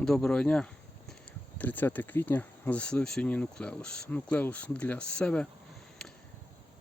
Доброго дня. 30 квітня заселив сьогодні нуклеус. Нуклеус для себе.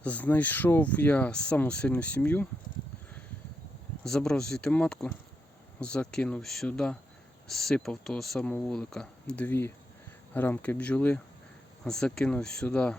Знайшов я саму сильну сім'ю. Забрав звідти матку, закинув сюди, сипав того самого вулика дві грамки бджоли, закинув сюди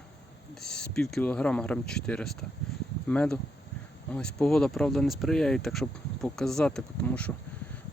з пів кілограма, грам 400 меду. Ось погода, правда, не сприяє, так щоб показати, тому що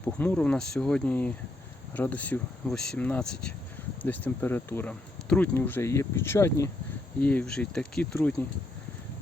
похмуро в нас сьогодні градусів 18 десь температура. Трутні вже є печатні, є вже й такі трутні.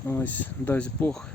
Ось, дасть Бог,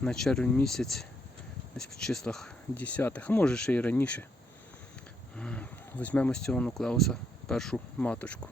на червень місяць, десь в числах 10, а може ще й раніше. Візьмемо з цього нуклеуса першу маточку.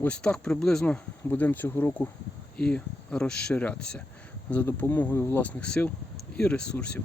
Ось так приблизно будемо цього року і розширятися за допомогою власних сил і ресурсів.